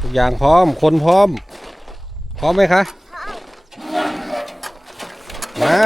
ทุกอย่างพร้อม คนพร้อม พร้อมไหมคะ มา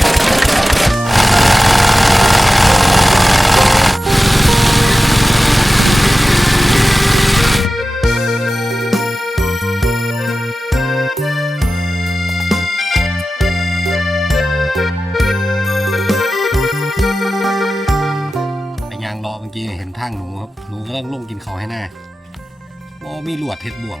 วดเห็ดบ่วง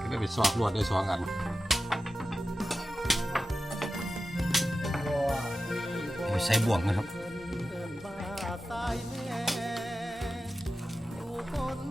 ก็ได้ไปสอบลวดได้สองอันไปใช้บ่วงนะครับ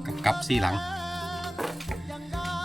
กับกับสีหลัง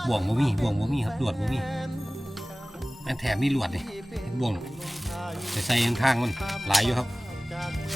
บ่วงบ่มีบ่วงบ่มีครับลวดบ่มีแม่นแถมมีลวดนี่เห็นบ่วงใส่ข้างๆมันหลายอยู่ครับ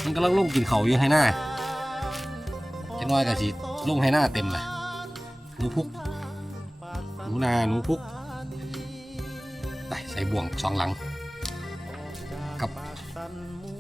มันกำลังลงกินเขาอยู่ให้หน้า น้อยกับสิลงให้หน้าเต็มเลยหนูพุกหนูนาหนูพุกไปใส่บ่วงสองหลังกับ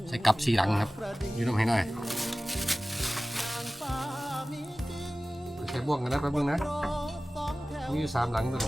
ใส่กับสี่หลังครับอยืดน้ำให้หน่อยใส่บ่วงกันนะแป๊บนึงนะมีอยู่สามหลังตัว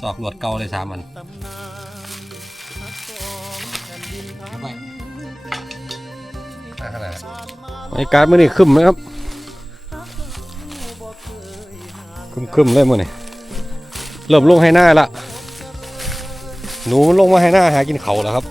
สอกหลวดเกาเลยสามอันไป อะขนาดบรรยากาศมื่อนี้คึมไหมครับคึมคึมเลยมื่อนี้เริ่มลงให้หน้าละหนูมันลงมาให้หน้าหากินเขาแล้วครับ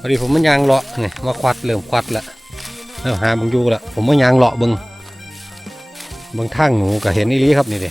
พอดีผมมันยางเลาะนี่มาควัดเริ่มควัดละเริ่มหาบังอยูละผมมายางเลาะบิงบิงทางหนูก็เห็นนี่ลีครับนี่เด้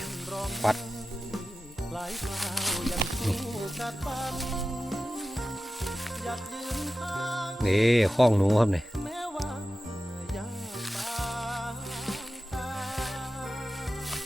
นี่นี่ข้องหนูครับเนี่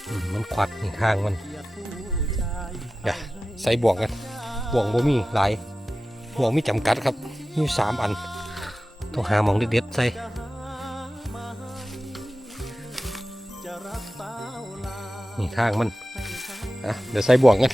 อืมมันควัดนี่ข้างมันอย่าใส่บ่วงกันบ่วงบ่มีหลายบ่วงมีจำกัดครับนี่สามอัน ต้องหามองเด็ดๆใส่นี่ข้างมันอะเดี๋ยวใส่บ่วงกัน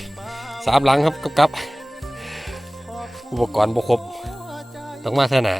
สามหลังครับกับกับอุปกรณ์บ่ครบ ต้องมาเท่าหนา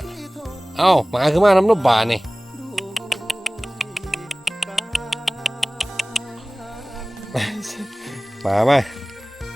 เอ้ามาคือมาน้ำนบบานนี่มามา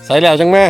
ใส่แล้วจังแม่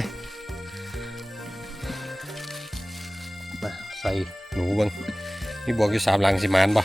มาใส่หนูเบังนี่บวกอยู่สามหลังสิมานปะ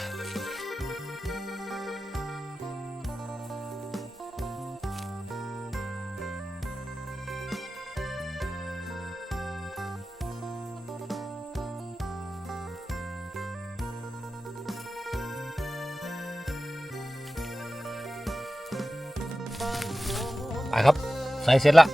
เสร็จละ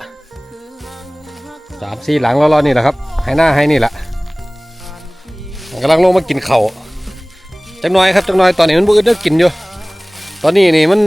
สามสี่หลังรอนี่แหละครับให้หน้าให้นี่แหละกำลังลงมากินเข่าจังน้อยครับจังน้อยตอนนี้มันบ่อึดเนื้อกินอยู่ตอนนี้นี่มัน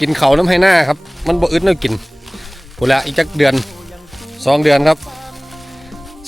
กินเข่าน้ำให้หน้าครับ มันบ่อึดเนื้อกินพูดละอีกจักเดือนสองเดือนครับ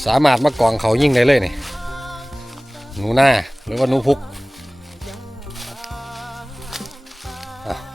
สามารถมากองเขายิ่งได้เลยนี่หนูหน้าหรือว่าหนูพุก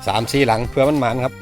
สามสี่หลังเพื่อมันหมานครับ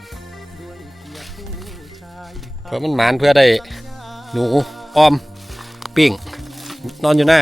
เพื่อมันหมานเพื่อได้หนูอ้อมปิ้งนอนอยู่หน้า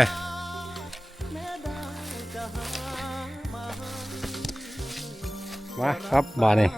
มาครับบานี่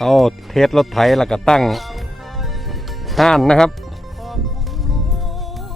เอาเทสรถไถแล้วก็ตั้งห้านนะครับ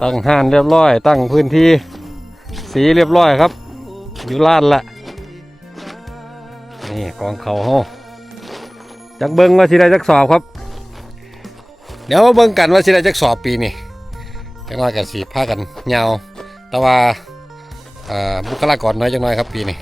ตั้งห้านเรียบร้อย ตั้งพื้นที่สีเรียบร้อยครับ อยู่ลาดละนี่กองเขาเฮาจักเบิ้งว่าสิได้จักสอบครับ เดี๋ยวมาเบิ่งกันว่าสิได้จักสอบปีนี้จังว่ากันสีผ้ากันยาว แต่ว่าบุคลากรน้อยจังน้อยครับปีนี้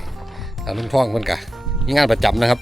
อ่าลุงท่องเพิ่นกะมีงานประจำนะครับ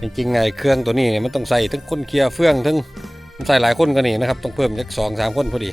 จริงๆไงเครื่องตัวนี้เนี่ยมันต้องใส่ทั้งคนเคลียร์เฟื่องทั้งมันใส่หลายคนก็นี่นะครับ ต้องเพิ่มจักสองสามคนพอดี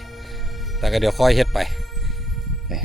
แต่ก็เดี๋ยวค่อยเฮ็ดไปนี่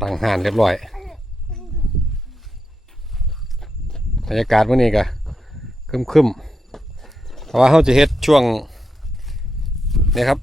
ตั้งหานเรียบร้อยบรรยากาศวันนี้ก็คึมๆ ราะว่าเขาจะเฮ็ดช่วงนี่ครับ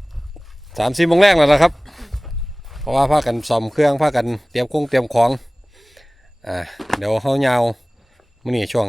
สามสี่โมงแรกแล้วนะครับ เพราะว่าพากันซ่อมเครื่องพากันเตรียมคงเตรียมของอ่าเดี๋ยวเขายาวมื้อนี้ช่วง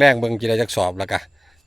แรงๆเบิ่งจีได้จักสอบแล้วก็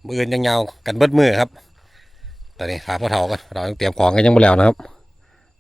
มืออื่นยังยาวกันเบิดมือครับตตอนนี้หาพ่อเฒ่ากันเราต้องเตรียมของกันยังไม่แล้วนะครับ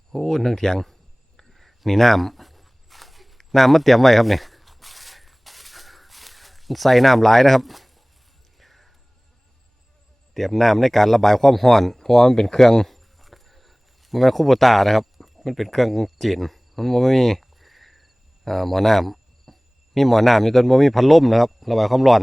โอ้นึ่งเถียงนี่น้ำน้ำมันเตรียมไว้ครับเนี่ยใส่น้ำหลายนะครับ เตรียมน้ำในการระบายความร้อน เพราะว่ามันเป็นเครื่อง มันเป็นคูโบตานะครับ มันเป็นเครื่องจีนมันไม่มีอ่าหมอน้ำมีหมอน้ำอยู่แตนบ่มีพัดลมนะครับ ระบายความร้อน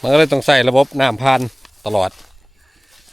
มันก็เลยต้องใส่ระบบน้ำผ่านตลอด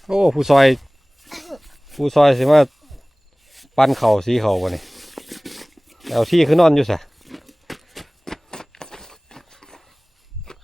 โอ้ผู้ซอย ผู้ซอยสิว่าปั้นเข่าสีเข่าวะนี่เอาที่คือนอนอยู่สะ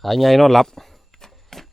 ขายไงนอนรับ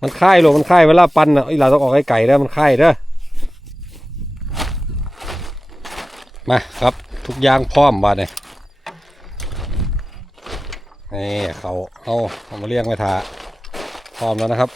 มันค่ายลงมันค่ายเวลาปั้นอะไอเราต้องออกไอ้ไก่แล้วมันค่ายเด้อมาครับ ทุกอย่างพร้อมบาดเนี่ยนี่เขาเอาเอามาเลี้ยงไว้ทาพร้อมแล้วนะครับ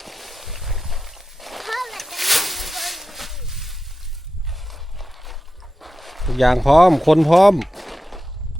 ทุกอย่างพร้อมคนพร้อม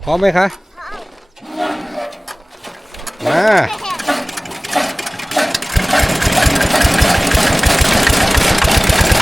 พร้อมไหมคะ มา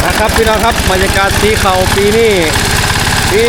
นะ ครับพี่น้องครับบรรยากาศสีเขาปีนี้ปี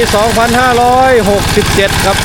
2567 ครับ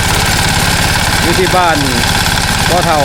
อยู่ที่บ้านพ่อเฒ่า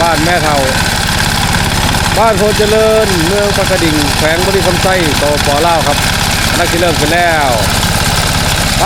บ้านแม่เฒ่า บ้านโพนเจริญเมืองปากกระดิ่งแขวงบริคำไส้ตปอเล่าครับนักที่เริ่มกันแล้วไป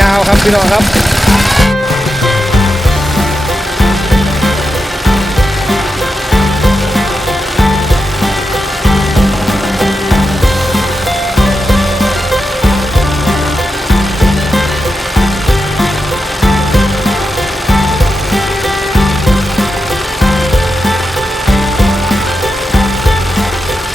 ยาวครับพี่น้องครับ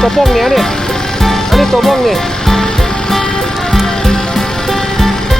เลยนี่นี่เด้ออันนี้ตัวโป้งเนี่ยอันนี้ตัว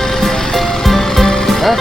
ป้งนี่ฮะ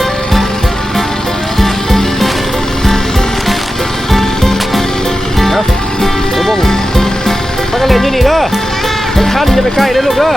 ฮะตัวป้งมันก็เล่นอยู่นี่เด้อมันคันจะไปใกล้เด้ลูกเด้อ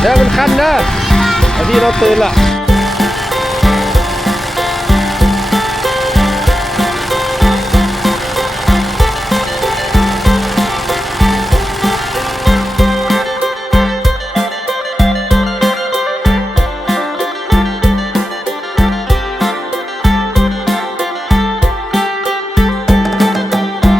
เดี๋ยวมันคันเด้อไอ้ที่เราตื่นละ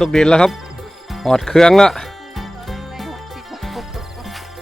ตกดินแล้วครับหอดเครื่องละ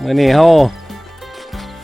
เมื่อนี้เขา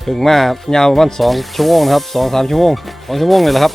ถึงมายาวประมาณสองชั่วโมงนะครับสองสามชั่วโมงสองชั่วโมงเลยแหละครับ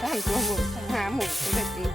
ได้ตัวหมูหาหมูเป็นจริง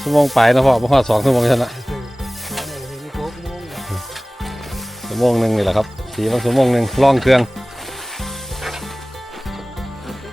ชั่วโมงไปนะพ่อมาหอดสองชั่วโมงฉันละชั่วโมงหนึ่งนี่แหละครับสีบางชั่วโมงหนึ่งล่องเครื่อง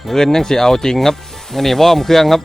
มืออนยังสิเอาจริงครับมื่ อนี้วอมเครื่องครับ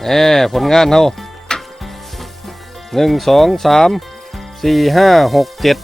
แหมผลงานเขาหนึ่งสองสามสี่ห้าหกเจ็ด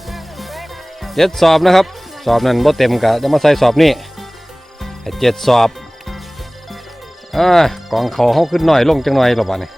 เจ็ดสอบนะครับ สอบนั้นบ่เต็มกะจะมาใส่สอบนี่เจ็ดสอบอ่ากองเขาเขาขึ้นหน่อยลงจังหน่อยหรอวะเนี่ย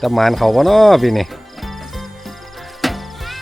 ตะมานเขาวะเนาะพี่นี่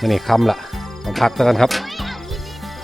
มื่อนี้คำละมาพักซะกันครับ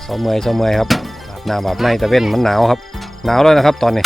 เสาเมยเสาเมยครับอาบน้ำอาบในตะเว้นมันหนาวครับ หนาวแล้วนะครับตอนนี้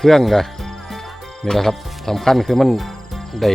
เพื่องกะนี่แหละครับสำคัญคือมันได้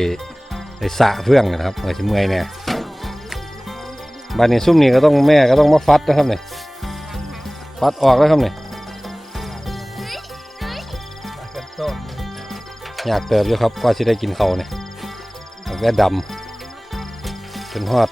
ได้สระเพื่องนะครับเมื่อชิเมื่อยเนี่ยบ้านนี้ซุ่มนี้ก็ต้องแม่ก็ต้องมาฟัดนะครับเนี่ยฟัดออกแล้วครับเนี่ยอยากเติบอยู่ครับก็จะได้กินเขาวเนี่ยแว่ดำเป็นฮอด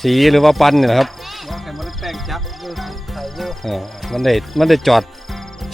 สีหรือว่าปันเนี่ยนะครับว่าแกมันแป้งจับเยอะไข่เยอะเออมันได้มันได้จอด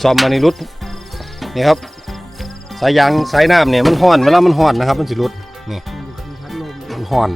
ซ่อมมาในรุด นี่ครับ สายยางสายน้ำเนี่ยมันห่อนเวลามันห่อนนะครับ มันสิรุดมันอยู่ที่พัดลมมันห่อน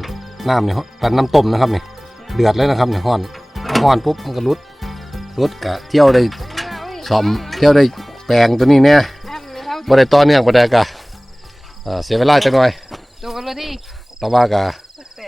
น้ำเนี่ยกันน้ำต้มนะครับเนี่ยเดือดเลยนะครับเนี่ยห่อนห่อนปุ๊บมันก็รุดรุดกะเที่ยวได้ซ่อมเที่ยวได้แปลงตัวนี้เนี่ยบ่ได้ต่อเนื่องบ่ได้กะอ่าเสียเวลาจังหน่อยตัวเลยที่แต่ว่ากะ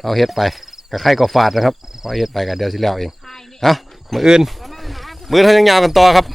เอาเฮ็ดไปกะไข่ก็ฟาดนะครับพอเฮ็ดไปกะเดี๋ยวสิแล้วเองเอ้ามืออื่นมือเท่ายังยาวกันต่อครับ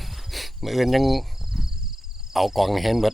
มืออื่นยัง เอากล่องให้เห็นเบิด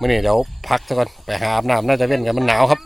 มื่อนี้เดี๋ยวพักซะก่อนไปหาอาบน้ำน่าจะเว้นกันมันหนาวครับ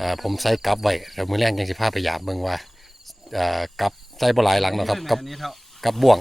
อ่าผมใส่กับไว้เดี๋ยวมือแรงยังสิพาไปหยาบเบิ่งว่าอ่ากับใส่บ่หลายหลังเนาะครับกับอันนี้เท่ากับบ่วง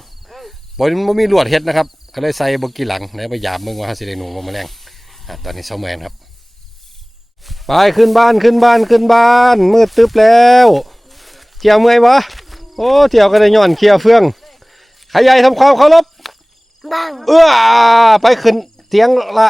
บ่มันบ่มีลวดเฮ็ดนะครับ ก็เลยใส่บ่กี่หลังเดี๋ยวไปหยาบเบิ่งว่าสิได้หนูบ่มื้อแรงอ่าตอนนี้เช้าแมนครับไปขึ้นบ้านขึ้นบ้านขึ้นบ้านมืดตึ๊บแล้วเที่ยวเมื่อยวะโอ้เที่ยวก็ได้ย้อนเคลียร์เฟืองขยายทำความเคารพ บ้างเออไปขึ้นเตียงละ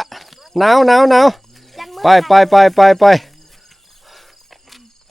หนาวหนาวหนาวไปไปไปไปไป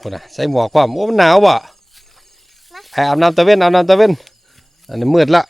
คนน่ะใส่หมวกความโอ้มันหนาวบ่ไออาบน้ำตะเว้นอาบน้ำตะเว้นอันนี้มืดละ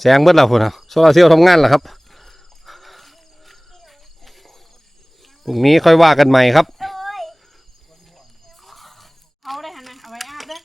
แสงมืดและพุ่นน่ะโซลาร์เซลล์ทำงานแล้วครับพรุ่งนี้ค่อยว่ากันใหม่ครับ เขาได้หันนะเอาไว้อาบเด้อ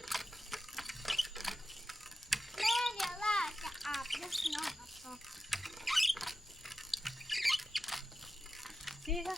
แม่เดี๋ยวล่ะจะอาบน้ำน้องอาบก่อน ที่ก็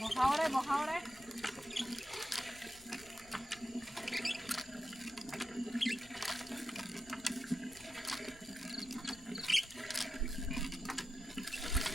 บอกเขาได้บอกเขาได้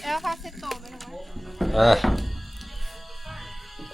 แล้วพาเสร็จโตไปเลย อ่า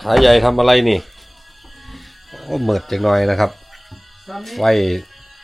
ขาใหญ่ ทำอะไรนี่โอ้เหมิดจังหน่อยนะครับ ไว้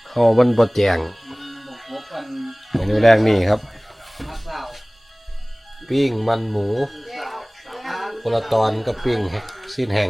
เข้าบนบดแจงบอกพบกันเมนูแรกนี่ครับนักสาวปิ้งมันหมูสาวสาวพันคนละตอนก็ปิ้งสิ้นแห้ง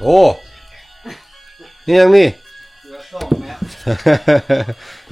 โอ้นี่ยังนี่เสือส้มแม่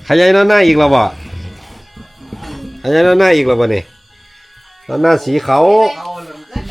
ขยายหน้าหน้าอีกแล้วบ่ขยายหน้าหน้าอีกแล้วบ่นี่หน้าหน้าสีเขาวเ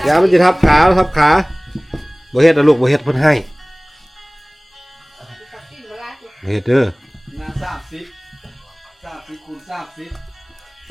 อาเลยแล้วตอย่ามันจะทับขาทับขาบ่เฮ็ดนะลูกบ่เฮ็ดเพิ่นให้กับกินเวลาสิบ่เฮ็ดเด้อหน้าสามสิบสามสิบคูณสามสิบ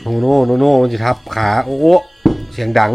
โนโน่โนโน่มันจะทับขาโอ้โหเสียงดัง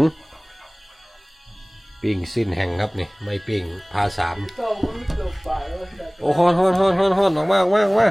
ปิ้งสิ้นแห่งครับนี่ไม่ปิ้งพาสามเก้ามันไม่เกิดไปว่าจะโอ้ฮอนฮอนฮอนฮอนฮอนออกมาออกมาออกมาไหม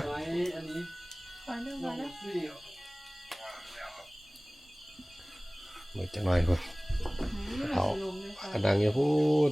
อันนี้ไปเรื่องน้มาองแล้วสี่เบิดจังหน่อยพุ่น เอากระดังอยู่พูน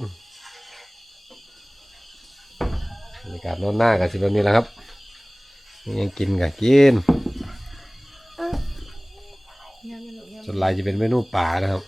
บรรยากาศนอนหน้ากันสิแบบนี้แหละครับ ยังกินกันกินยังไม่รู้ยังส่วนลายจะเป็นเมนูป่านะครับ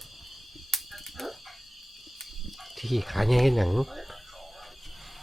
ที่ขาแย่หนัง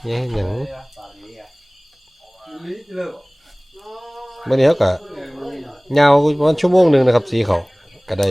แย่หนังเมื่อเนี้เขาก็ยาวประมาณชั่วโมงหนึ่งนะครับ สีเขาก็ได้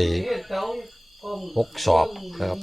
หกสอบนะครับ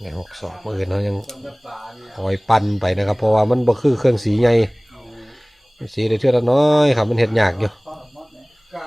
ไงหกสอบเมื่อคืนเขายังเอาไว้ปั่นไปนะครับ เพราะว่ามันบ่คือเครื่องสีใหญ่สีได้เท่าละน้อยครับ มันเห็ดยากอยู่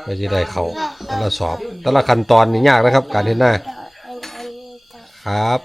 ก็จะได้เขาแต่ละสอบแต่ละขั้นตอนนี่ยากนะครับ การเห็ดหน้าครับ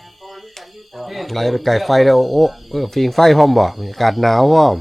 ไล่ไปไก่ไฟแล้วโอ้ฟิงไฟพร้อมบ่บรรยากาศหนาวพร้อม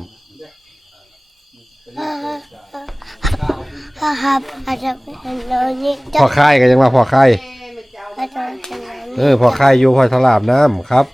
พ่อครับอาจจะเป็นโนนี่จะพอค่ายก็ยังว่าพอค่ายแม่มันจะเอาอาจจะเป็นโนเอนี่อพอค่ายอยู่พอทลาบน้ำครับ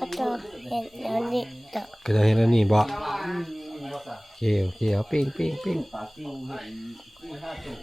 อาจจะเป็นโนนี่จะก็จะเห็นแล้วนี่บ่โอเคโอเคเอาปิ้งปิ้งปิ้งปากกิ้วเห็นสี่ห้าตัว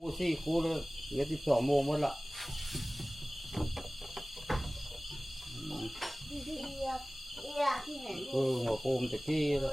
กูสี่คูเลยเหลือสิบสองโมงหมดละเออหัวโคมตะกี้แล้ว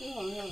ที่ของยัง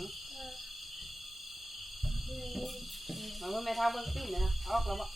มันก็ไม่เท่าเบื้องต้นนะออกแล้วบ่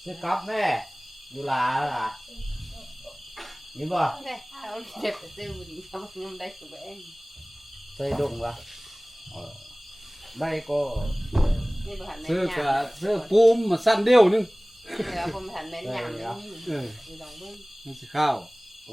เสื้อกับแม่อยู่ลาล่ะนี่บ่ได้เอาเจ็บซื้อบุหรี่ทำยังได้สุบเองใส่ดงละเออได้ก็นี่บ่หันแม่เสื้อหกัยาบเสื้อปูมมาสั้นเดียวนึงเดี๋ยวผมหันแม่หยามนี่เออดูลองเบิ่งมันสิข้าว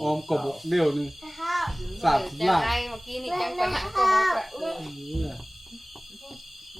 ออมกบกเดียวนึง สามสิบจะล้านได้เมื่อกี้นี่จังไปหาตัวมาแปะเ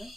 ลย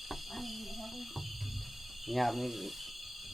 ยามนี่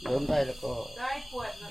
เริ่มได้แล้วก็ได้ปวดนะ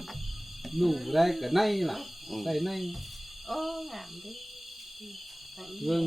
หนูได้กับในล่ะใส่ในโอ้งามดิเรื่อง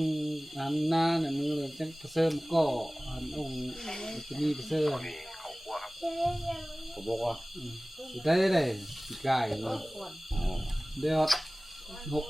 อันหน้าเนี่ยมือเลยจังเสริมก็อันองค์จะมีเสริมก็บอกว่าสิได้ได้สิกายเนาะปวดอ๋อเดี๋ยวหก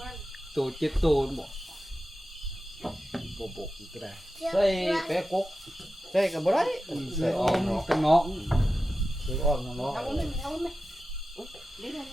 ตัวเจ็ดตัวบอก บกบกก็ได้ใส่แปะกกใส่กับบ่ได้อืมใส่ใส่อ้อ้ออมมเนาะกันเนาะใส่อ้อมเนาะเอาอุ้มเอาอุ้มอุ๊ยนี่เลย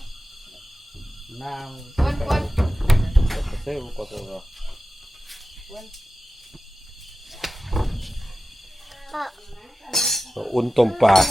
น้ำปวดปวดเสื้อก็ตัวอุ่นต้มปลาบ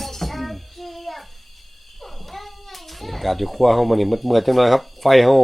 รรยากาศอยู่ครัวเฮามันนี่มืดๆจังหน่อยครับ ไฟเฮา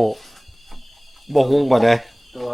บ่ฮุ้งบ่ได้ตัว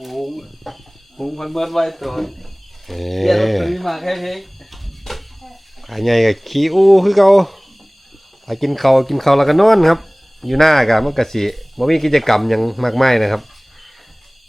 บุ้งบุ้งพันเบิดไว้ตัวเอ้เดี๋ยวเราซื้อมาแค่เพลงขาใหญ่ก็ขี้อู้คือเก่าไปกินข้าวกินข้าวแล้วก็นอนครับ อยู่หน้าก็มันก็สิบ่มีกิจกรรมหยังมากมายนะครับ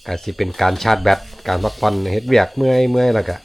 ก็สิเป็นการชาร์จแบตการพักผ่อนเฮ็ดเวียกเมื่อยเมื่อยแล้วก็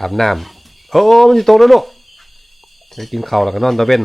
อาบน้ำโอ้มันสิตกแล้วลูกไปกินข้าวแล้วก็นอนตะเว้น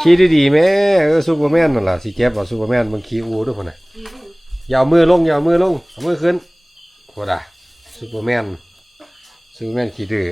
ขี่ดีๆแม่เออซูเปอร์แมนนั่นล่ะสิเจ็บว่าซูเปอร์แมนมันขี่อูด้วยพุ่นน่ะอย่าเอามือลงอย่าเอามือลงเอามือขึ้นโคตรอะซูเปอร์แมนซูเปอร์แมนขี่ดื้อ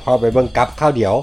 พอไปเบิ่งกลับข้าวเดียว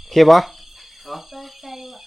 โอเคปะเปิดใจว่ะ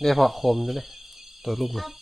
เนี่ยพอคมด้วยเนี่ยตัวลูกคนี่รับเปิดใจ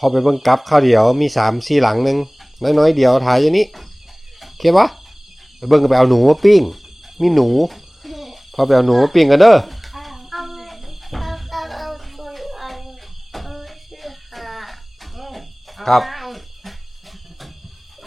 พอไปเบิ่งกลับข้าวเดียวมีสามสี่หลังหนึ่งน้อยๆเดียวถ่ายอย่างนี้โอเคปะไปเบิ่งกันไปเอาหนูมาปิ้ง มีหนู พอไปเอาหนูมาปิ้งกันเด้อครับ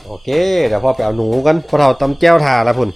โอเค เดี๋ยวพ่อไปเอาหนูกันพอเราตำแก้วทาแล้วพุ่น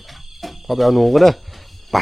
พ่อไปเอาหนูกันเด้อไป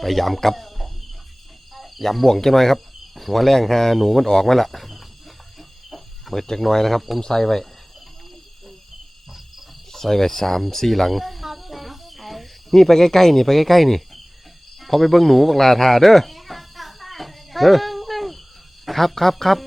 ไปยำกับยำบ่วงจังหน่อยครับ หัวแรงหาหนูมันออกมาละ เปิดจักหน่อยนะครับอมใส่ไว้ใส่ไว้สามสี่หลัง นี่ไปใกล้ๆนี่ไปใกล้ๆนี่พอไปเบิ่งหนูบักลาทาเด้อเด้อครับครับครับ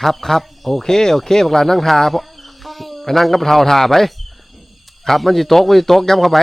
ครับครับโอเคโอเคบักลานั่งทาเพอไปนั่งกับเท่าทาไปครับมันจีโต๊ะมันจีโต๊ะย้ำเข้าไป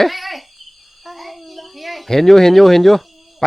เห็นอยู่เห็นอยู่เห็นอยู่ไป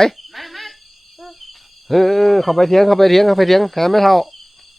เออเออเข้าไปเถียงเข้าไปเถียงเข้าไปเถียงหาไม่เท่า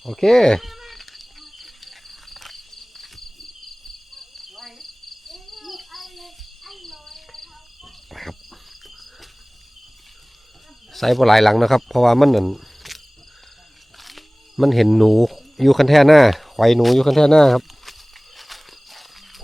โอเค ใส่ปหลายหลังนะครับ เพราะว่ามันนั่นมันเห็นหนูอยู่คันแท่หน้าไข่หนูอยู่คันแท่หน้าครับ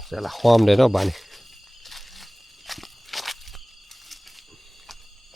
เสร็จละหอมเลยเนาะบ้านนี้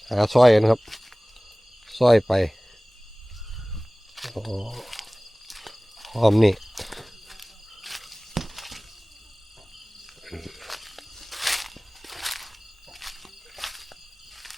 หาซอยกันครับซอยไปโอ้หอมนี่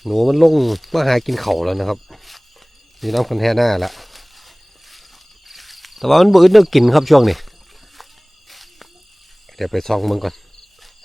หนูมันลงมาหากินเข่าแล้วนะครับมีน้ำคนแท่หน้าแล้วแต่ว่ามันบืดเนื้อกินครับช่วงนี้เดี๋ยวไปซองมึงก่อน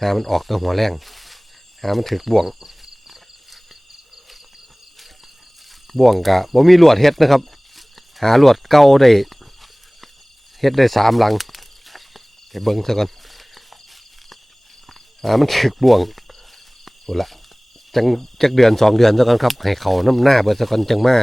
หามันออกตัวหัวแรงหามันถึกบ่วง บ่วงกะบ่มีลวดเฮ็ดนะครับ หาลวดเก่าได้เฮ็ดได้สามหลังเดี๋ยวเบิ้งซะก่อนหามันถึกบ่วงหมดละ จังจักเดือนสองเดือนซะก่อนครับให้เขาน้ำหน้าเบิดซะก่อนจังมา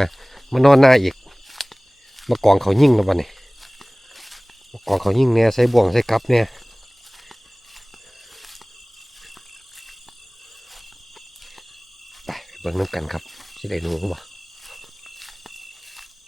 มานอนหน้าอีก มากองเขายิ่งแล้วบัดนี้มากองเขายิ่งเนี่ยใส่บ่วงใส่กับเนี่ยไปเบิ่งน้ำกันครับสิได้หนูบ่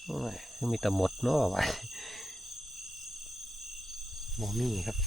โอ้ยมีแต่หมดเนาะไว้บอมี่ครับ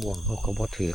บ่วงเขาก็บ่ถือ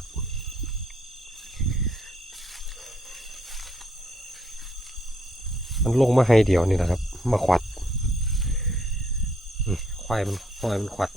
มันลงมาให้เดียวนี่นะครับ มาขวัดควายมันควายมันขวัด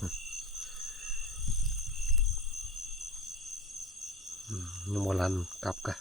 อืมนโมรันกลับกะ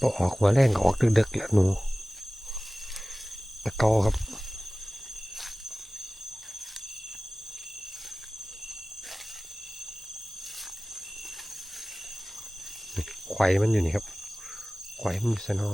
พอออกหัวแรงก็ออกดึกๆแหละหนู ตะเกาครับ ไข่มันอยู่นี่ครับ ไข่มันอยู่สนอ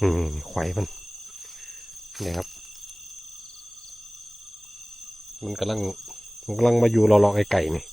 อืมไข่มันนี่ครับ มันกำลัง มันกำลังมาอยู่รอๆไอ้ไก่นี่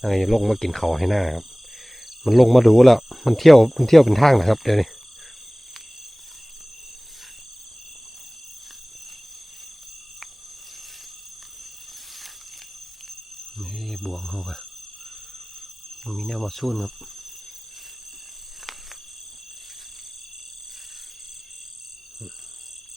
ไอ้ลงมากินเขาให้หน้าครับ มันลงมาดูแล้ว มันเที่ยว มันเที่ยวเป็นทางนะครับเดี๋ยวนี้นี่บวง เขาอะมันมีแนวมาสู้ครับ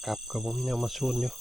กลับกับผมมีแนวมาสู้อยู่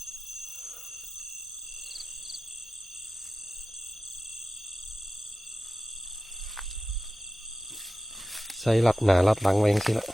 ใส่รัดหนารัดหลังไว้ยังสิละ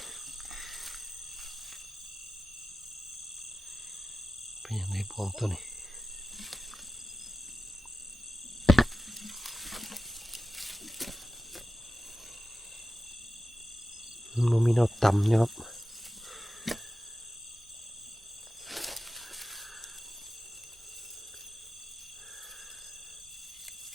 เป็นยังไงบวงตัวนี้มันมีแนว ต่ำนะครับ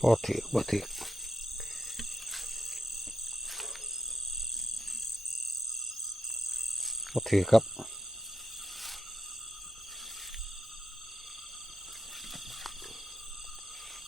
พอถือบ่ถือบ่ถือครับ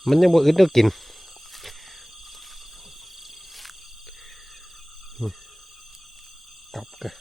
มันยังบ่อึดแล้วกินกลับกัน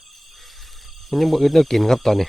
มันยังบ่อึดแล้วกินครับตอนนี้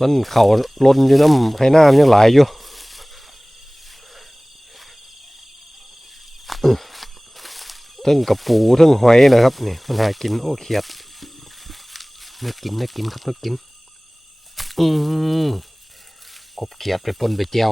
มันเข่าลนอยู่น้ำให้น้ำยังหลายอยู่ ทั้งกระปูทั้งหอยนะครับนี่มันหากินโอ้เขียดน่ากินน่ากินครับน่ากิน อืมกบเขียดไปปนไปเจียว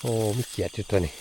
โอ้มีเขียดอยู่ตัวนี้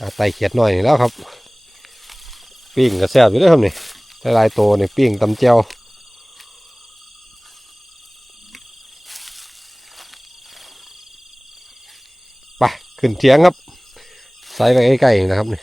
อาไตเขียดหน่อยนี่แล้วครับ ปิ้งก็แซบอยู่ด้วยครับนี่ลายๆตัวนี่ปิ้งตำเจียวไปขึ้นเทียงครับ ใส่ไปใกล้ๆนะครับนี่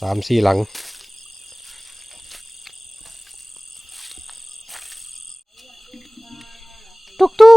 สามสี่หลัง ตุกตู้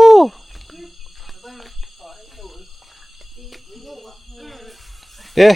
เอ๊ะ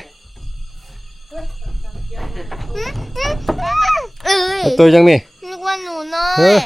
เอ้ยตัวยังนี่นึกว่าหนูน้อเฮ้ยย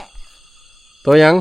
ตัวยัง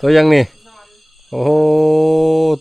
ตัวยังนี่ โอ้โห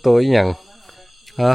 ตัวอีหยังฮะ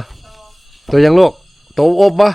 ตัวยังลูก ตัวอบปะ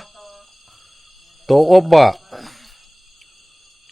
ตัวอบปะ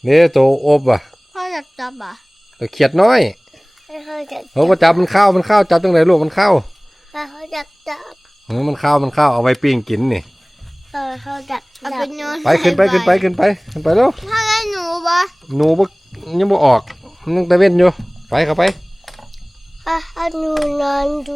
นี่ตัวอบปะพ่ออยากจับอะตัวเขียดน้อยให้เขาอยากเขาก็จับมันเข้ามันเข้าจับตรงไหนลูกมันเข้าให้เขาอยากจับเออมันเข้ามันเข้าเอาไว้ปิ้งกินนี่เออเขาอยากเอาไปนอนไปขึ้นไปขึ้นไปขึ้นไปขึ้นไปแล้วถ้าได้หนูปะหนูบ่ยังบ่ออกมันยังตะเว้นอยู่ไปเข้าไปถ้าให้หนูนอนดู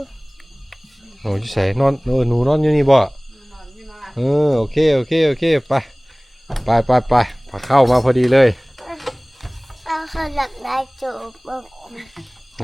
โอ้ยใส่นอนเออหนูนอนอยู่นี่บ่ เออโอเคโอเคโอเคไปไปไปไปพาเข้ามาพอดีเลยถ้าเขาอยากได้จูบบอก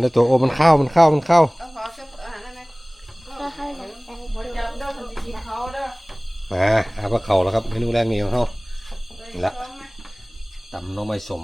แล้วตัวโอมันเข้ามันเข้ามันเข้าต้องขอเสื้ออาหารนั่นนะถ้าเขาอยากได้บนจับเด้อคนจะกินเขาเด้อมาอาพาเข้าแล้วครับเมนูแรกนี้ของเฮาละท้องไหมตำหน้องไม้สม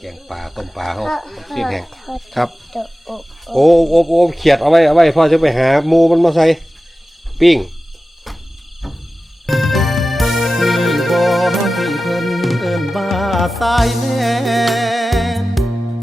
แกงปลาต้มปลาเฮาถ้าสิ้นแห้งเขาครับจะอบโอ้โอ้โอ้เขียดเอาไว้เอาไว้พ่อจะไปหาหมูมันมาใส่ ปิ้งนี่บ่ที่เพิ่นเอิ้นว่าสายแม่น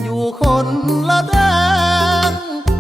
อยู่คนละแดน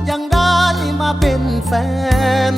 ยังได้มาเป็นแฟน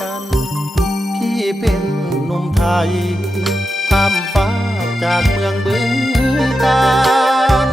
กัน พี่เป็นหนุ่มไทยข้ามฟ้าจากเมืองบึงการ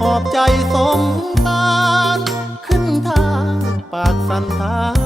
หอบใจสมตานขึ้นทางปากสันธานี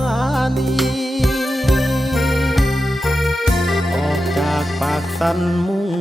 สันมุ่ง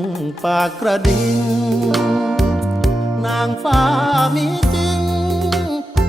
ปากกระดิ่ง นางฟ้ามีจริง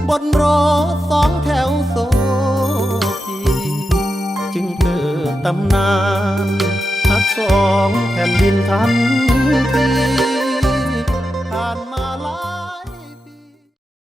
บนรอสองแถวโซพีจึงเกิดตำนานทักสองแผ่นดินทันที